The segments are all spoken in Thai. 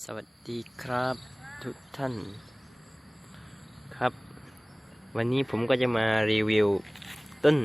สวัสดีครับทุกท่าน ครับ วันนี้ผมก็จะมารีวิวต้น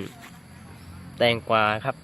แตงกวาครับ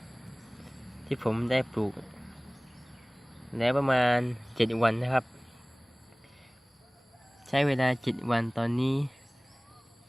ที่ผมได้ปลูก แล้วประมาณเจ็ดวันนะครับ ใช้เวลาเจ็ดวันตอนนี้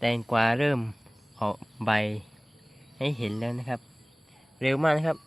แตงกวาเริ่มออกใบให้เห็นแล้วนะครับ เร็วมากนะครับ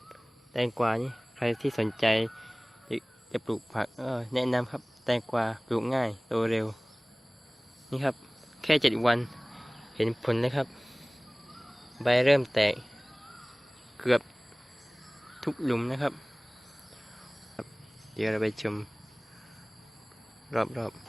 แตงกวานี่ใครที่สนใจ จะปลูกผักแนะนำครับ แตงกวาปลูกง่ายโตเร็ว นี่ครับ แค่เจ็ดวันเห็นผลแล้วครับ ใบเริ่มแตก เกือบทุกหลุมนะครับ เดี๋ยวเราไปชม รอบๆ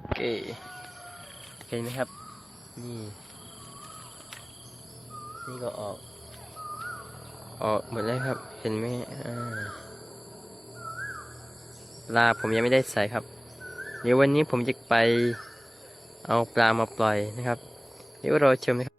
โอเคเห็นไหมครับ นี่ นี่ก็ออก ออกหมดแล้วครับ เห็นไหมปลาผมยังไม่ได้ใส่ครับ เดี๋ยววันนี้ผมจะไปเอาปลามาปล่อยนะครับ เดี๋ยวรอชมนะครับ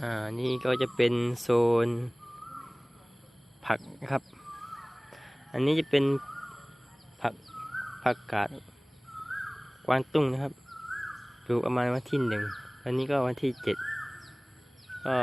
อ่า นี่ก็จะเป็นโซน ผักนะครับ อันนี้จะเป็นผักผักกาดกวางตุ้งนะครับปลูกประมาณวันที่หนึ่งวันนี้ก็วันที่เจ็ดก็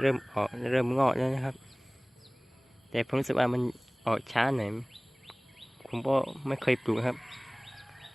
เริ่มออกเริ่มงอกแล้วนะครับ แต่ผมรู้สึกว่ามันออกช้าหน่อยผมก็ไม่เคยปลูกครับ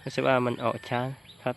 รู้สึกว่ามันออกช้าครับ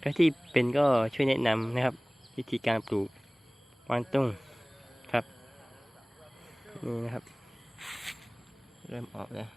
ใครที่เป็นก็ช่วยแนะนำนะครับ วิธีการปลูกวางตุ้งครับนี่นะครับ เริ่มออกแล้ว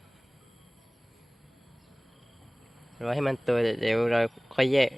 รอให้มันโตเดี๋ยวเราค่อยแยก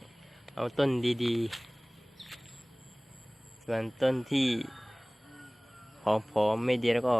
เอาต้นดีๆ ส่วนต้นที่ ผอมๆไม่ดีแล้วก็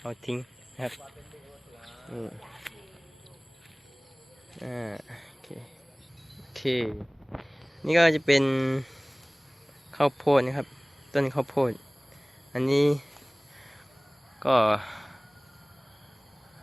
เอาทิ้งนะครับอืมอ่าโอเคโอเค นี่ก็จะเป็นข้าวโพดนะครับ ต้นข้าวโพด อันนี้ก็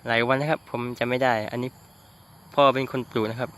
หลายวันนะครับ ผมจะไม่ได้ อันนี้พ่อเป็นคนปลูกนะครับ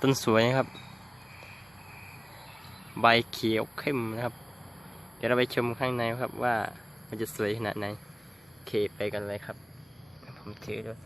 ต้นสวยนะครับ ใบเขียวเข้มนะครับ เดี๋ยวเราไปชมข้างในครับว่า มันจะสวยขนาดไหนโอเคไปกันเลยครับ ผมถือด้วย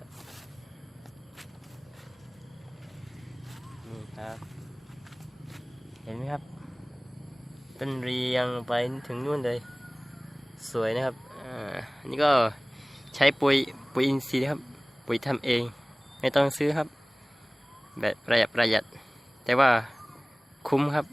นี่ครับ เห็นไหมครับต้นเรียงไปถึงนู่นเลย สวยนะครับอ่าอันนี้ก็ใช้ปุ๋ยปุ๋ยอินทรีย์ครับ ปุ๋ยทำเอง ไม่ต้องซื้อครับ แบบประหยัดประหยัด แต่ว่าคุ้มครับ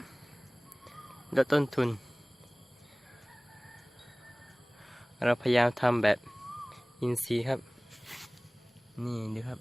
ลดต้นทุน เราพยายามทำแบบอินทรีย์ครับ นี่ดูครับ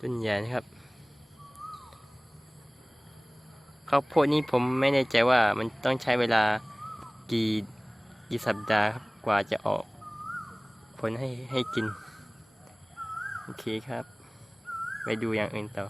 ต้นใหญ่นะครับข้าวโพดนี่ผมไม่แน่ใจว่ามันต้องใช้เวลากี่กี่สัปดาห์ครับกว่าจะออกผลให้ให้กิน โอเคครับ ไปดูอย่างอื่นต่อ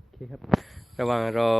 โอเคครับ ระหว่างรอ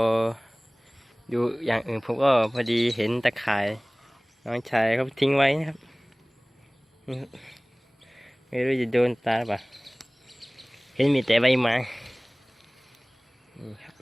ดูอย่างอื่นผมก็พอดีเห็นตะข่ายน้องชายเขาทิ้งไว้นะครับ ไม่รู้จะโดนตาปล่าเห็นมีแต่ใบไม้นี่ครับ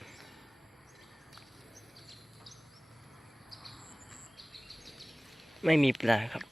ไม่มีปลาครับ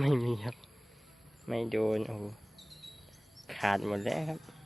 ไม่มีครับ ไม่โดนโอ้ขาดหมดแล้วครับ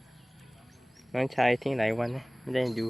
น้องชายทิ้งหลายวันนะไม่ได้ดู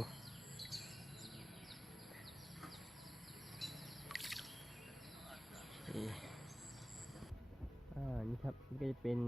อ่านี่ครับนี่ก็จะเป็น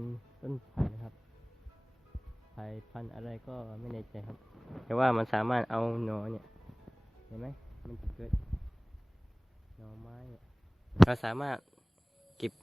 ต้นไผ่นะครับไผ่พันอะไรก็ไม่แน่ใจครับ แต่ว่ามันสามารถเอาหนอเนี่ย เห็นไหมมันจะเกิดหน่อไม้เนี่ยเราสามารถเก็บ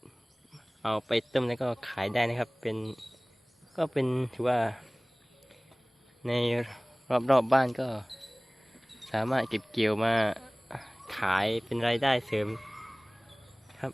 เอาไปต้มแล้วก็ขายได้นะครับ เป็นก็เป็นถือว่า ในรอบๆบบ้านก็สามารถเก็บเกี่ยวมาขายเป็นรายได้เสริมครับ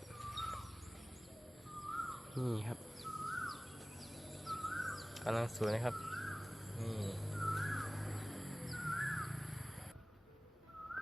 นี่ครับกำลังสวยนะครับ นี่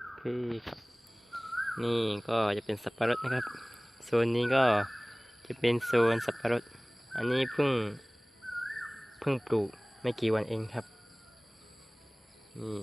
โอเคครับ นี่ก็จะเป็นสับปะรดนะครับ โซนนี้ก็จะเป็นโซนสับปะรด อันนี้เพิ่งเพิ่งปลูกไม่กี่วันเองครับ นี่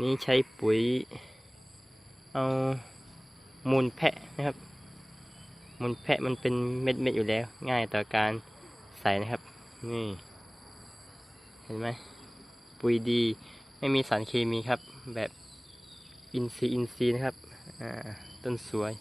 นี่ใช้ปุ๋ย เอามูลแพะนะครับ มูลแพะมันเป็นเม็ดเม็ดอยู่แล้ว ง่ายต่อการใส่นะครับ นี่ เห็นไหมปุ๋ยดี ไม่มีสารเคมีครับ แบบอินทรีอินทรีนะครับอ่าต้นสวย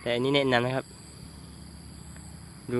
แต่อันนี้แนะนำนะครับ ดู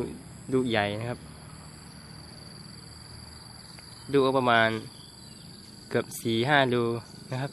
ดูใหญ่นะครับ ดูประมาณ เกือบสี่ห้าดูนะครับ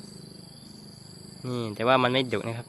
นี่แต่ว่ามันไม่ดุนะครับ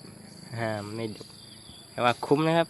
อ่ามันไม่ดุแต่ว่าคุ้มนะครับ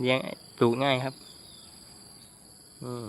เลี้ยงปลูกง่ายครับอืม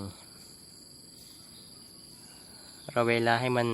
เราเวลาให้มัน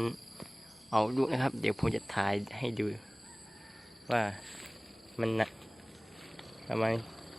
ออกลูกนะครับ เดี๋ยวผมจะถ่ายให้ดู ว่ามันหนักประมาณ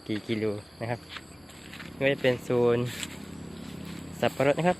กี่กิโลนะครับก็จะเป็นโซนสับปะรดนะครับ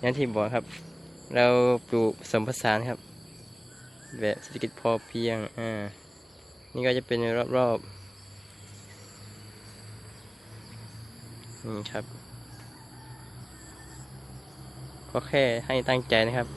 อย่างที่บอกครับ เราปลูกสมผสานครับ แบบเศรษฐกิจพอเพียงอ่านี่ก็จะเป็นรอบๆนี่ครับ ก็แค่ให้ตั้งใจนะครับ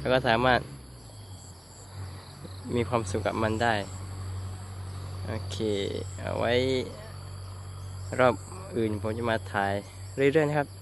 แล้วก็สามารถ มีความสุขกับมันได้ โอเค เอาไว้ รอบอื่นผมจะมาถ่ายเรื่อยๆนะครับ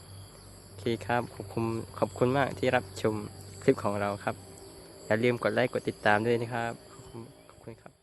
เคครับขอบคุณขอบคุณมากที่รับชมคลิปของเราครับ อย่าลืมกดไลค์กดติดตามด้วยนะครับ ขอบคุณขอบคุณครับ